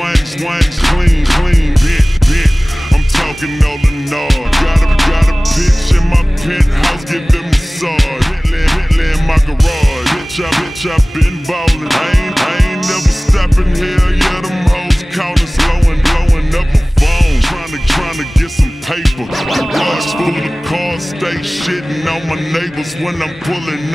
out. Swang, swang, clean, clean, bent, bent. I'm talking all in all. Got a, got a bitch in my penthouse, give them massage. Bentley, Bentley in my garage. Bitch, I, bitch, I been ballin'. I ain't, I ain't never stopping here. Yeah, them hoes calling, slowing, blowing up my phone. Trying to, get some paper. Garage full of cars, stay shitting on my neighbors when I'm pulling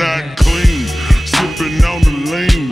out clean. Sipping on the lean.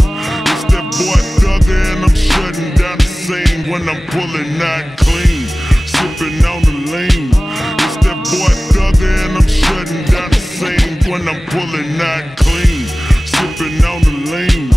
It's that boy Thugger and I'm shutting down scene when I'm pulling out clean. Sipping on the lean. It's that boy Thugger and I'm shutting down the scene when I'm pulling out clean. Sipping on the lean.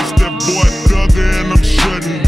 It's that boy Thugger and I'm shutting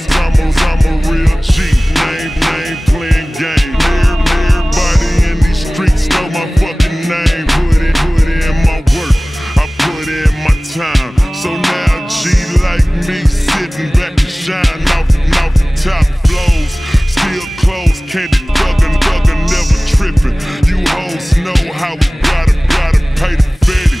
fucking name. Put it, put in my work. I put in my time. So now G like me sitting back and shine off, off the top flows. Still close, candy duckin', duckin', never trippin'. You hoes know how we gotta, gotta pay the fetty.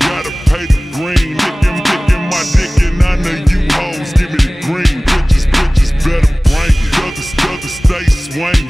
Gotta pay the green. Nickin', nickin' my dick and I know you hoes give me the green. Bitches, bitches better bring it. Duggers, duggers stay swingin'.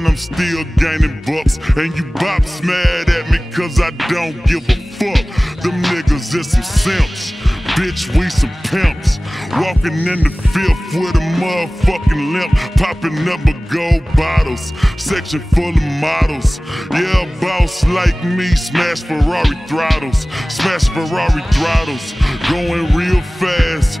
Still gaining bucks. And you bops mad at me cause I don't give a fuck. Them niggas is some simps. Bitch, we some pimps. Walking in the filth with a motherfucking limp. Popping up a gold bottles. Section full of models. Yeah, boss like me. Smash Ferrari throttles. Smash Ferrari throttles. Going real fast.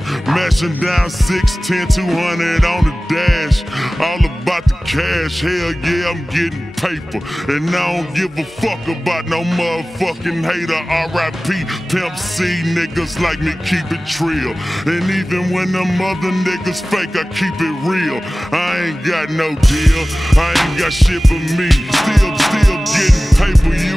Mashing down 610, 200 on the dash. All about the cash. Hell yeah, I'm getting paper. And I don't give a fuck about no motherfucking hater. RIP, Pimp C niggas like me keep it trill. And even when them other niggas fake, I keep it real. I ain't got no deal. I ain't got shit for me. Still, still getting paper. You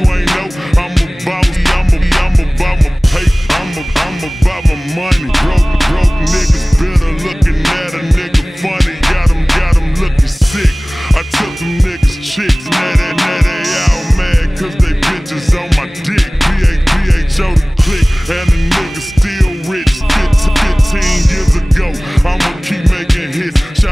ain't know I'm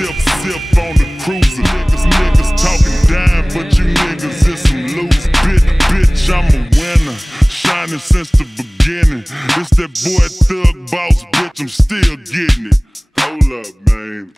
Sip, sip on the cruiser. Niggas, niggas talking down, but you niggas is some loose. Bitch, bitch, I'm a winner. Shining since the beginning. It's that boy thug boss, bitch. I'm still getting it. Hold up, man.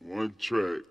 One track.